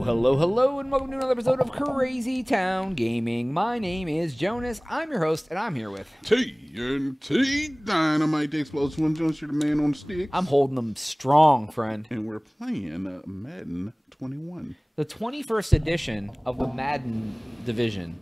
Hello, hello, hello, and welcome to another episode of Crazy Town Gaming. My name is Jonaas. I'm your host, and I'm here with. TNT Dinomight Explodes One Jones, you're the man on the stick. I'm holding them strong, friend. and we're playing uh, Madden 21. The 21st edition of the Madden division.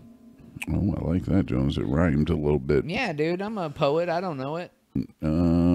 Oh, I like that, Jones. It rhymed a little bit. Yeah, dude, I'm a poet. I don't know it.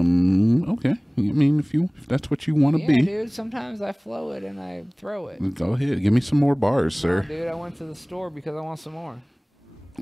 Um, okay. I mean, if you if that's what you want to Yeah, be, dude, sometimes I flow it and I throw it. go ahead. Give me some more bars, sir. dude, I went to the store because I want some more.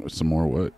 Some more what?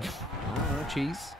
I don't know, cheese.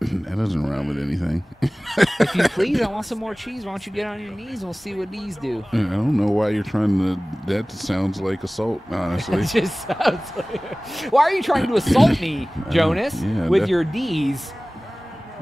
that doesn't rhyme with anything. If you please, I want some more cheese. Why don't you get on your knees and we'll see what these do? I don't know why you're trying to. That sounds like assault, honestly. It just sounds like. Why are you trying to assault me, Jonaas, yeah, with your D's?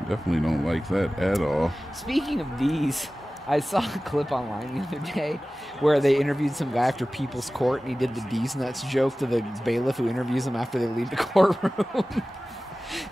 Definitely don't like that at all. Speaking of these, I saw a clip online the other day where they interviewed some guy after People's Court and he did the D's nuts joke to the bailiff who interviews him after they leave the courtroom.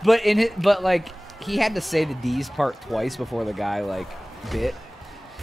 but in it, but like he had to say the D's part twice before the guy like bit.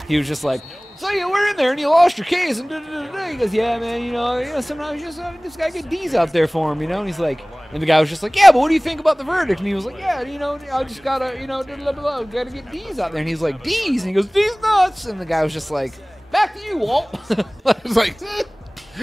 He was just like, "So you were in there and you lost your case," and da, da, da, he goes, "Yeah, man, you know, you know, sometimes just uh, just gotta get D's out there for him, you know." And he's like, and the guy was just like, "Yeah, but what do you think about the verdict?" And he was like, "Yeah, you know, I just gotta, you know, da, da, da, gotta get D's out there." And he's like, "D's," and he goes, "D's nuts," and the guy was just like, "Back to you, Walt." It's like,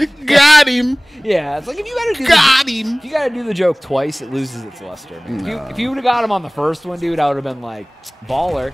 got him, yeah, it's like if you gotta do the, got him. if you gotta do the joke twice, it loses its luster. man. If you, if you would have got him on the first one, dude, I would have been like, baller.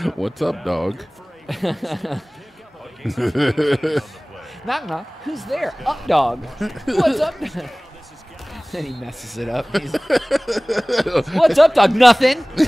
What's up, dog? Knock knock. Who's there? Up dog. What's up? then he messes it up. He's, What's up, dog? Nothing. yeah,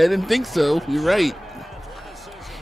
I didn't think so. You're right.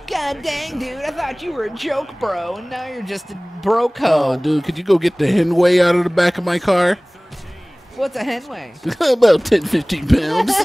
God dang, dude! I thought you were a joke, bro, and now you're just a broke Oh, dude, could you go get the Henway out of the back of my car? What's a henway? About 10, 15 pounds.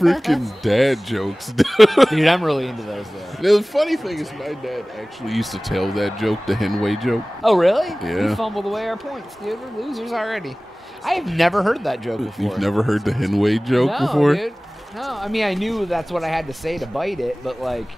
Freaking dad jokes, dude. Dude, I'm really into those though. The funny thing is, my dad actually used to tell that joke, the Henway joke. Oh, really? Yeah. We fumbled away our points, dude. We're losers already. I have never heard that joke before. You've never heard the Henway joke no, before? dude. No, I mean I knew that's what I had to say to bite it, but like,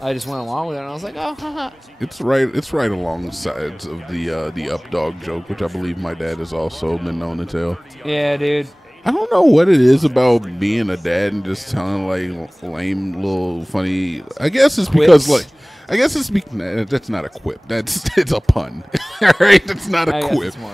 I just went along with it, and I was like, oh, haha. It's right. It's right along the sides of the uh, the up dog joke, which I believe my dad has also been known to tell. Yeah, dude. I don't know what it is about being a dad and just telling like lame little funny. I guess it's because Quips? like. I guess it's be- nah, that's not a quip. That's it's a pun. All right, that's not a I quip. more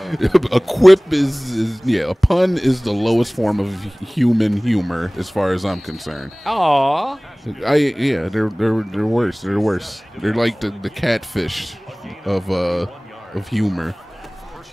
A quip is, is yeah. A pun is the lowest form of human humor, as far as I'm concerned. Aw. I yeah, they're they're they're worse. They're worse. They're like the, the catfish of uh of humor.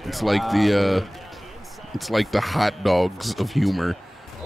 It's like the uh it's like the hot dogs of humor.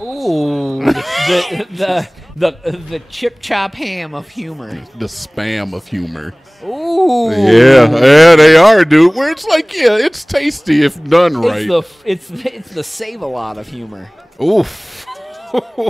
Ooh, the, the the the chip chop ham of humor. The spam of humor. Ooh, Yeah, yeah, they are, dude. Where it's like, yeah, it's tasty if done right. It's the it's it's the save a lot of humor. Oof.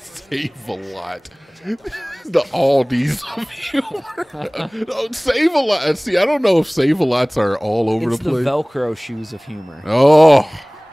save a lot. The Aldi's of humor. Save a lot. See, I don't know if save a lots are all over It's the the place. Velcro shoes of humor. Oh,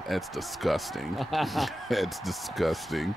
that's disgusting. that's disgusting.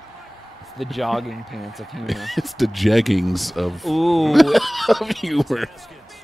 The jogging pants of humor. It's the jeggings of, Ooh, of humor.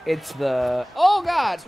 it's the oh god.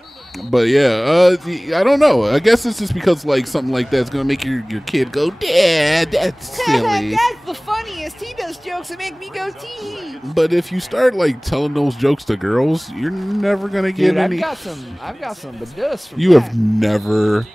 But yeah, uh, I don't know. I guess it's just because like something like that's gonna make your, your kid go, Dad, that's silly. That's the funniest. He does jokes that make me go tee. But if you start like telling those jokes to girls, you're never gonna get Dude, I've got some. I've got some badus from You that. have never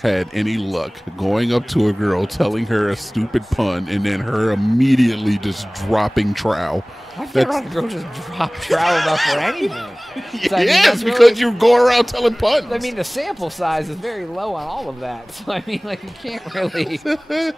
had any luck going up to a girl telling her a stupid pun and then her immediately just dropping trow. I've never had a girl just drop trowel about for anything. So, I mean, yes, because really- you go around telling puns. I mean, the sample size is very low on all of that. So I mean, like, you can't really.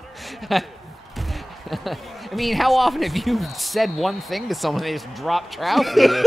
I mean, how often have you said one thing to someone and they just drop trout for you?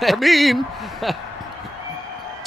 I mean,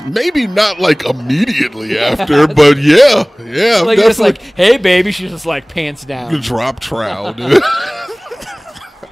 maybe not like immediately after, but yeah, yeah, I'm like, just like, hey, baby, she's just like pants down. drop trow, dude.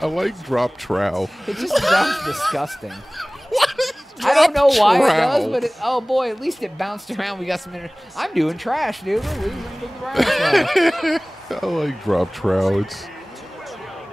I like drop trow. It just sounds disgusting. What is I don't know why it does, but it, oh boy, at least it bounced around. We got some. Inter- I'm doing trash, dude. We're losing the Browns. I like drop trow. It's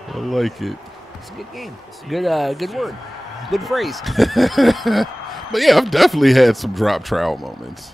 I like it. It's a good game. Good, uh, good word. Good phrase. But yeah, I've definitely had some drop trial moments.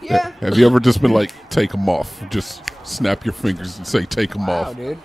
Yeah. Have you ever just been like, take them off? Just snap your fingers and say, take them Wow, off. dude.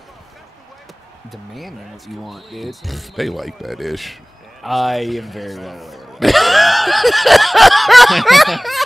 Demanding what you want, dude. They like that ish. I am very well aware. Of that.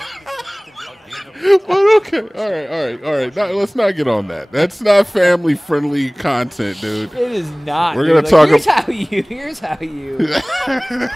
But okay, all right, all right, all right. Now, let's not get on that. That's not family friendly content, dude. it is not. We're gonna Like, talk Here's how you. Here's how you.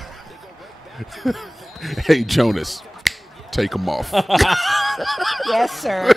Hey, Jonaas, take them off. yes, sir.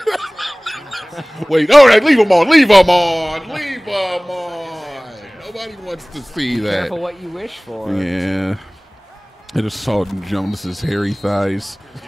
Wait, all right, leave them on, leave them on, leave them on. Nobody wants to see that. Careful what you wish for. Yeah. I just saw Jonaas's hairy thighs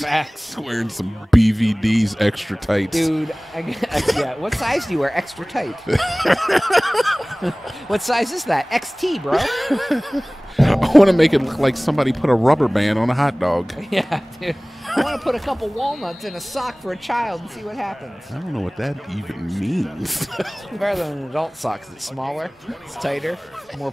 Facts. wearing some BVDs extra tights. Dude, I, I- yeah. What size do you wear? Extra tight. what size is that? XT, bro. I want to make it look like somebody put a rubber band on a hot dog. Yeah, dude. I want to put a couple walnuts in a sock for a child and see what happens. I don't know what that even means. It's better than an adult sock it's smaller, it's tighter, more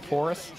porous.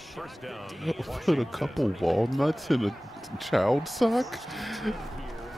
put a couple walnuts in a child sock?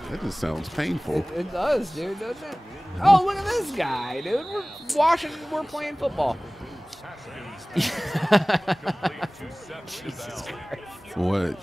That just sounds painful. It does, dude, doesn't it? Oh, look at this guy, dude. We're washing, we're playing football. What?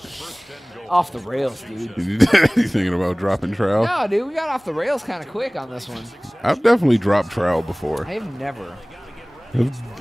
Off the rails, dude. you thinking about dropping trowel? No, dude, we got off the rails kind of quick on this one. I've definitely dropped trowel before. I've never.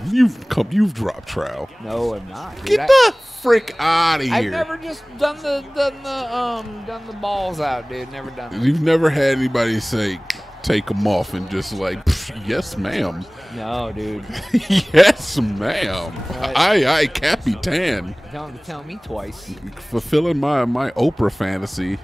You've come, you've dropped trowel. No, I'm not. Dude. Get I, the frick out of here! I've never just done the done the um done the balls out, dude. Never done it. You've never had anybody say, take them off and just like, yes, ma'am. No, dude. yes, ma'am. Right. I, I, Capitan, to tell me twice. fulfilling my, my Oprah fantasy.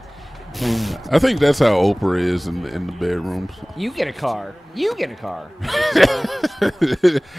I think that's how Oprah is in the, in the bedroom. You get a car. You get a car.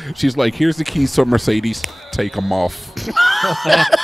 She's like, here's the keys to a Mercedes. Take them off.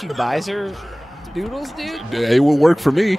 She buys her doodles, dude. it would work for me.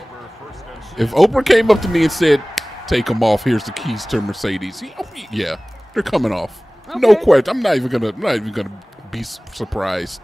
If Oprah came up to me and said, take them off, here's the keys to Mercedes. Oh, yeah, they're coming off. No question. I'm not even gonna. I'm not even gonna be surprised.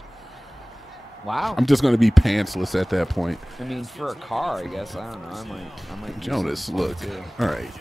Wow. I'm just gonna be pantsless at that point. I mean, for a car, I guess. I don't know. I might. I might. Jonaas, look. too. All right,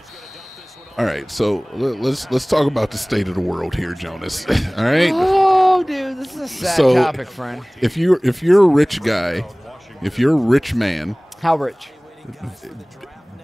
all right. So let- let's let's talk about the state of the world here, Jonaas. all right. Oh, dude, this is a sad So- topic, friend. If you're if you're a rich guy, if you're a rich man, How rich?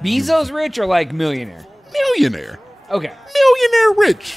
Bezos rich or like millionaire? millionaire, Okay. millionaire rich,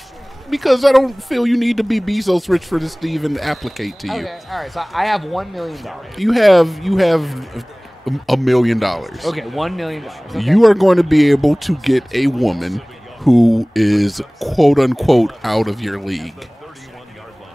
because I don't feel you need to be Bezos rich for this to even applicate to you. Okay. All right. So I have one million dollars. You have you have a million dollars. Okay, one million dollars. Okay. You are going to be able to get a woman who is quote unquote out of your league.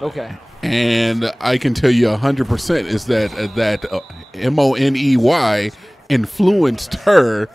Okay. And I can tell you 100% is that uh, that uh, M O N E Y influenced her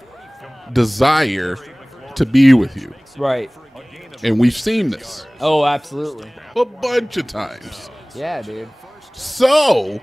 desire to be with you. Right. And we've seen this Oh, absolutely. a bunch of times. Yeah, dude. So,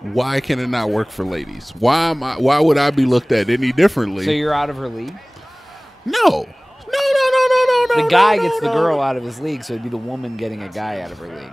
why can it not work for ladies? Why am I why would I be looked at any differently? So you're out of her league. no. No, no, no, no, no, no. The guy no, gets the no. girl out of his league, so it'd be the woman getting a guy out of her league.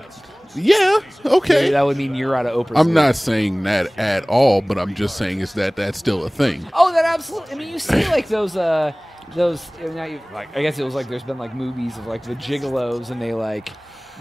Yeah, okay. That would mean you're out of Oprah's I'm not saying that at all, but I'm just saying is that that's still a thing. Oh, that absolutely. I mean, you see like those, uh, those. Now you like. I guess it was like there's been like movies of like the gigolos, and they like,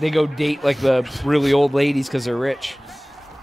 they go date like the really old ladies because they're rich.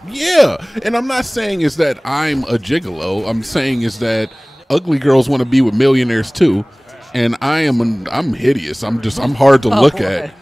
Yeah, and I'm not saying is that I'm a gigolo. I'm saying is that ugly girls want to be with millionaires too, and I am an, I'm hideous. I'm just I'm hard to look at,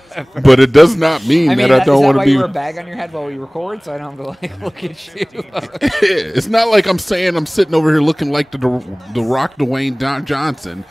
but it does not mean, I mean, that I don't want to be. you wear a bag on your head while we record, so I don't have to like look at you? it's not like I'm saying I'm sitting over here looking like the the Rock Dwayne Don Johnson,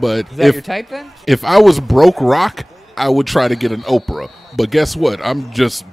but Is that if your type then? if I was broke rock, I would try to get an Oprah. But guess what? I'm just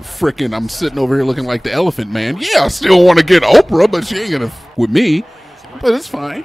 freaking. I'm sitting over here looking like the Elephant Man. Yeah, I still want to get Oprah, but she ain't gonna f- with me. But it's fine.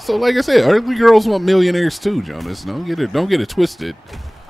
So, like I said, ugly girls want millionaires too, Jonaas. Don't get it. Don't get it twisted.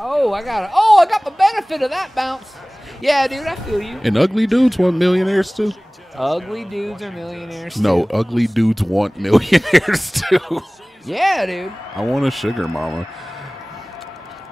Oh, I got it. Oh, I got the benefit of that bounce. Yeah, dude, I feel you. And ugly dudes want millionaires too. Ugly dudes are millionaires. No, too. ugly dudes want millionaires too. Yeah, dude. I want a sugar mama.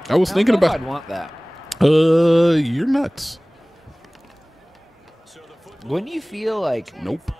I was I thinking about. I'd want that. Uh, you're nuts. Wouldn't you feel like? Nope.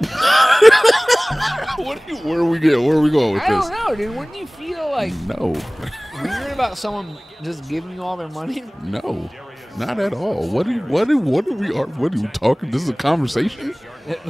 what? Do you, where are we get? Where are we going with I this? I don't know, dude. Wouldn't you feel like No, weird about someone just giving you all their money? no, not at all. What? Are you, what? Are, what are we? Are, what are you talking? This is a conversation.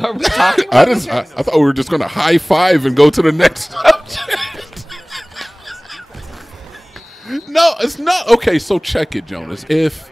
Are we talking I just. I, I thought we were just gonna high five and go to the next subject. no, it's not. Okay, so check it, Jonaas. If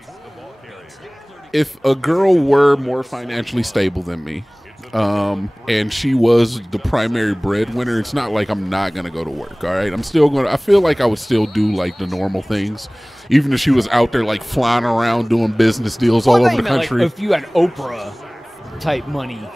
if a girl were more financially stable than me, um, and she was the primary breadwinner, it's not like I'm not gonna go to work. All right, I'm still gonna. I feel like I would still do like the normal things, even if she was out there like flying around doing business deals all I over the thought you meant, country. Like, if you had Oprah type money,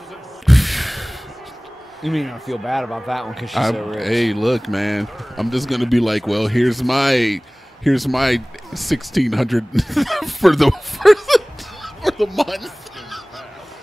you mean I feel bad about that one because she's I'm, so rich. hey, look, man. I'm just gonna be like, well, here's my, here's my sixteen hundred for the for the for the month.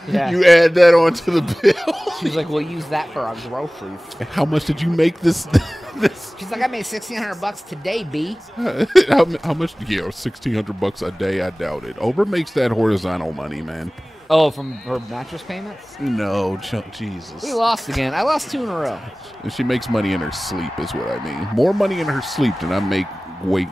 Yeah. You add that onto the bill. She's like, we'll use that for our groceries. How much did you make this? This She's like, I made sixteen hundred bucks today, B. how, how much? Yeah, sixteen hundred bucks a day. I doubt it. Oprah makes that horizontal money, man. Oh, from her mattress payments? No, Jesus. We lost again. I lost two in a row. And she makes money in her sleep, is what I mean. More money in her sleep than I make wake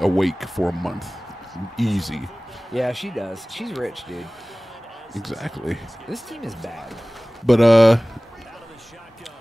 awake for a month. Easy. Yeah, she does. She's rich, dude. Exactly. This team is bad. But uh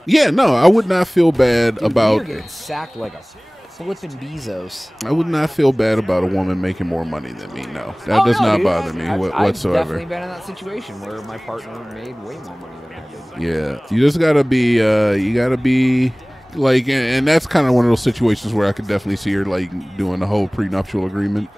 yeah, no, I would not feel bad Dude, about getting sacked like a flipping Bezos. I would not feel bad about a woman making more money than me. No. That Oh, does no, not dude. bother me I've, wha- I've whatsoever. definitely been in that situation where my partner made way more money than I did. Yeah. You just got to be uh you got to be like and, and that's kind of one of those situations where I could definitely see her like doing the whole prenuptial agreement.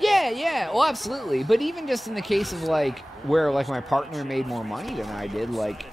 Yeah, yeah, well, absolutely. But even just in the case of like where like my partner made more money than I did, like,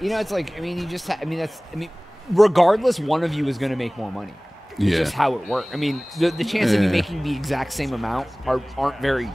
you know, it's like I mean, you just ha- I mean that's I mean, regardless, one of you is going to make more money. It's Yeah. just how it works. I mean, the the chance of you making the exact same amount are aren't very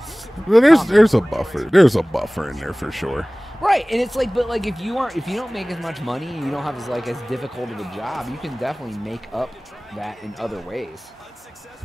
Well, there's common. there's a buffer. There's a buffer in there for sure. Right, and it's like, but like if you aren't, if you don't make as much money, and you don't have as like as difficult of a job, you can definitely make up that in other ways.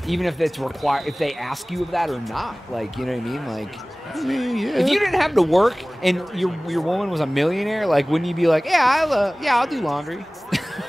Even if it's required, if they ask you of that or not, like you know what I mean, like I mean, yeah. if you didn't have to work and your your woman was a millionaire, like wouldn't you be like, yeah, I'll uh, yeah, I'll do laundry.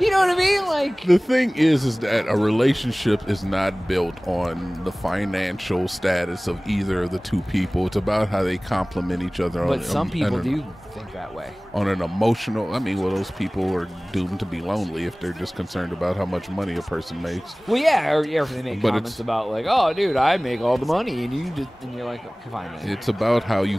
you know what I mean? Like The thing is, is that a relationship is not built on the financial status of either of the two people. It's about how they complement each other. But on, some people on do think that way. on an emotional. I mean, well, those people are doomed to be lonely if they're just concerned about how much money a person makes. Well, yeah, or yeah, they make But comments it's- about like, "Oh, dude, I make all the money," and you just and you're like, "Fine." Then. It's about how you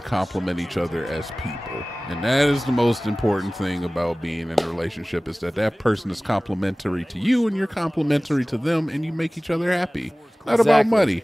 complement each other as people, and that is the most important thing about being in a relationship is that that person is complimentary to you, and you're complimentary to them, and you make each other happy. Not about Exactly. money,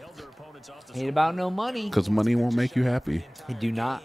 Ain't about no money. because money won't make you happy. They do not.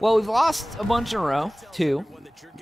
Well, we've lost a bunch in a row, two.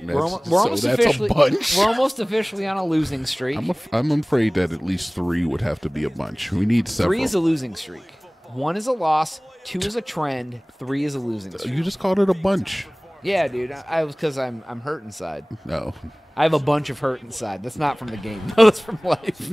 We're, almo- we're so almost that's officially a bunch. we're almost officially on a losing streak. I'm, af- I'm afraid that at least three would have to be a bunch. We need several. Three is a losing streak. One is a loss. Two is a trend. Three is a losing uh, streak. you just called it a bunch. Yeah, dude. I, I was because I'm I'm hurt inside. No, I have a bunch of hurt inside. That's not from the game. That's from life.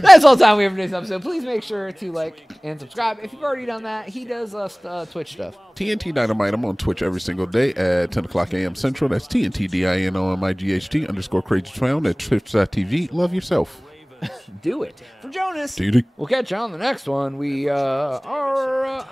that's all the time we have for today's episode. Please make sure to like and subscribe. If you've already done that, he does us uh, Twitch stuff. TNT Dinomight. I'm on Twitch every single day at 10 o'clock a.m. Central. That's TNT D-I-N-O-M-I-G-H-T underscore crazy found at twitch.tv. Love yourself. Do it for Jonaas. We'll catch you on the next one. We uh, are uh,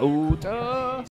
uh,